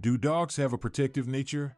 Do dogs have a protective nature?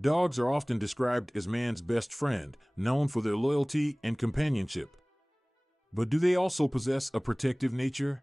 Dogs are often described as man's best friend, known for their loyalty and companionship. But do they also possess a protective nature?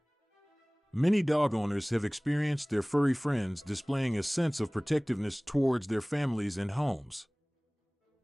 Many dog owners have experienced their furry friends displaying a sense of protectiveness towards their families and homes.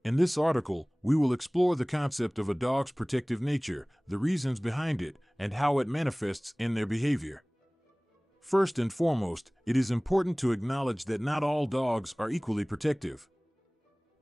In this article, we will explore the concept of a dog's protective nature, the reasons behind it, and how it manifests in their behavior. First and foremost, it is important to acknowledge that not all dogs are equally protective.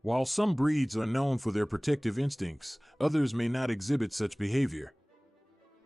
While some breeds are known for their protective instincts, others may not exhibit such behavior.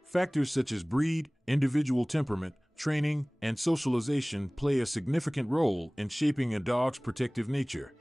Factors such as breed, individual temperament, training, and socialization play a significant role in shaping a dog's protective nature.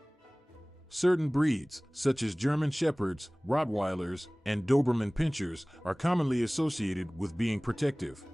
Certain breeds, such as German Shepherds, Rottweilers, and Doberman Pinschers, are commonly associated with being protective.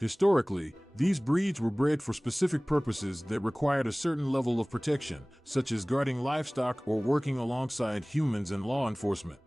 Historically, these breeds were bred for specific purposes that required a certain level of protection, such as guarding livestock or working alongside humans and law enforcement.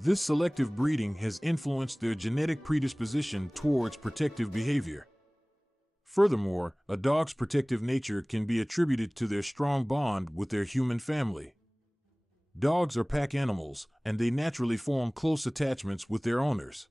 This selective breeding has influenced their genetic predisposition towards protective behavior. Furthermore, a dog's protective nature can be attributed to their strong bond with their human family. Dogs are pack animals, and they naturally form close attachments with their owners.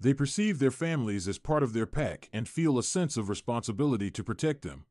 They perceive their families as part of their pack and feel a sense of responsibility to protect them.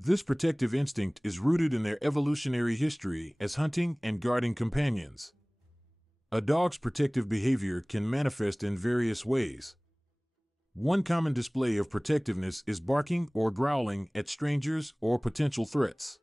This protective instinct is rooted in their evolutionary history as hunting and guarding companions. A dog's protective behavior can manifest in various ways. One common display of protectiveness is barking or growling at strangers or potential threats.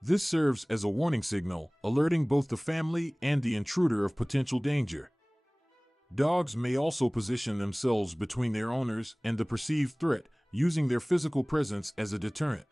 This serves as a warning signal, alerting both the family and the intruder of potential danger. Dogs may also position themselves between their owners and the perceived threat, using their physical presence as a deterrent.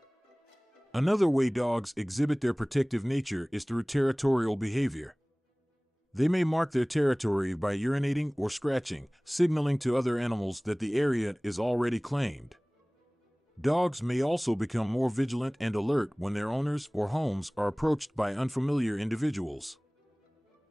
Another way dogs exhibit their protective nature is through territorial behavior. They may mark their territory by urinating or scratching, signaling to other animals that the area is already claimed. Dogs may also become more vigilant and alert when their owners or homes are approached by unfamiliar individuals.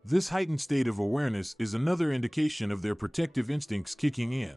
This heightened state of awareness is another indication of their protective instincts kicking in.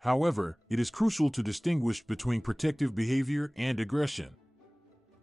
However, it is crucial to distinguish between protective behavior and aggression.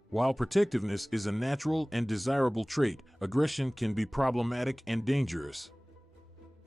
While protectiveness is a natural and desirable trait, aggression can be problematic and dangerous.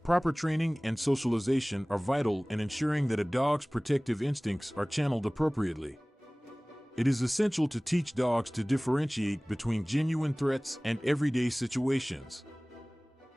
Proper training and socialization are vital in ensuring that a dog's protective instincts are channeled appropriately. It is essential to teach dogs to differentiate between genuine threats and everyday situations.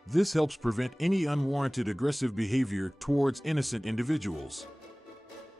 This helps prevent any unwarranted aggressive behavior towards innocent individuals.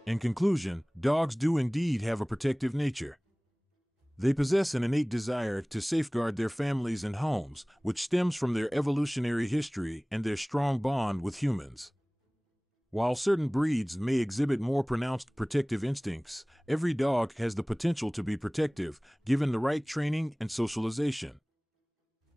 In conclusion, dogs do indeed have a protective nature. They possess an innate desire to safeguard their families and homes, which stems from their evolutionary history and their strong bond with humans. While certain breeds may exhibit more pronounced protective instincts, every dog has the potential to be protective, given the right training and socialization.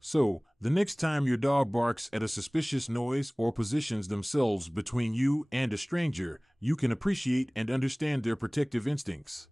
So, the next time your dog barks at a suspicious noise or positions themselves between you and a stranger, you can appreciate and understand their protective instincts.